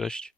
Cześć.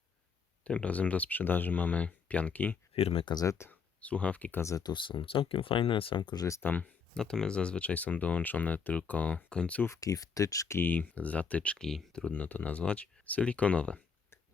Tym razem do sprzedaży mamy pianki firmy KZ. Słuchawki KZ są całkiem fajne, sam korzystam. Natomiast zazwyczaj są dołączone tylko końcówki, wtyczki, zatyczki, trudno to nazwać, silikonowe.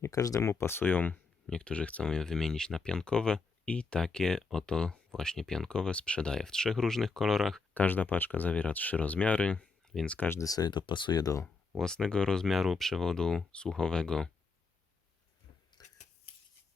Nie każdemu pasują, niektórzy chcą je wymienić na piankowe i takie oto właśnie piankowe sprzedaję w trzech różnych kolorach. Każda paczka zawiera trzy rozmiary, więc każdy sobie dopasuje do własnego rozmiaru przewodu słuchowego.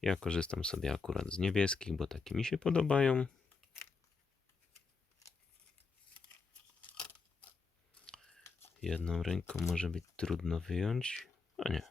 Ja korzystam sobie akurat z niebieskich, bo takie mi się podobają. Jedną ręką może być trudno wyjąć, a nie.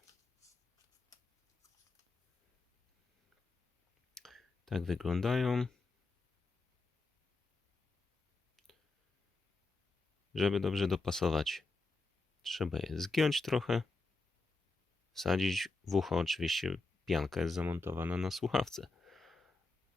Tak wyglądają. Żeby dobrze dopasować, trzeba je zgiąć trochę, wsadzić w ucho. Oczywiście pianka jest zamontowana na słuchawce.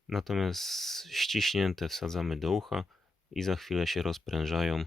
Natomiast ściśnięte wsadzamy do ucha i za chwilę się rozprężają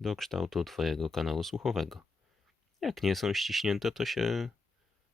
do kształtu Twojego kanału słuchowego. Jak nie są ściśnięte, to się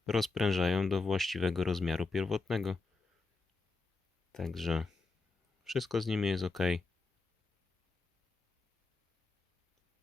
rozprężają do właściwego rozmiaru pierwotnego. Także wszystko z nimi jest ok.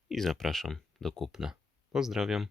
I zapraszam do kupna. Pozdrawiam.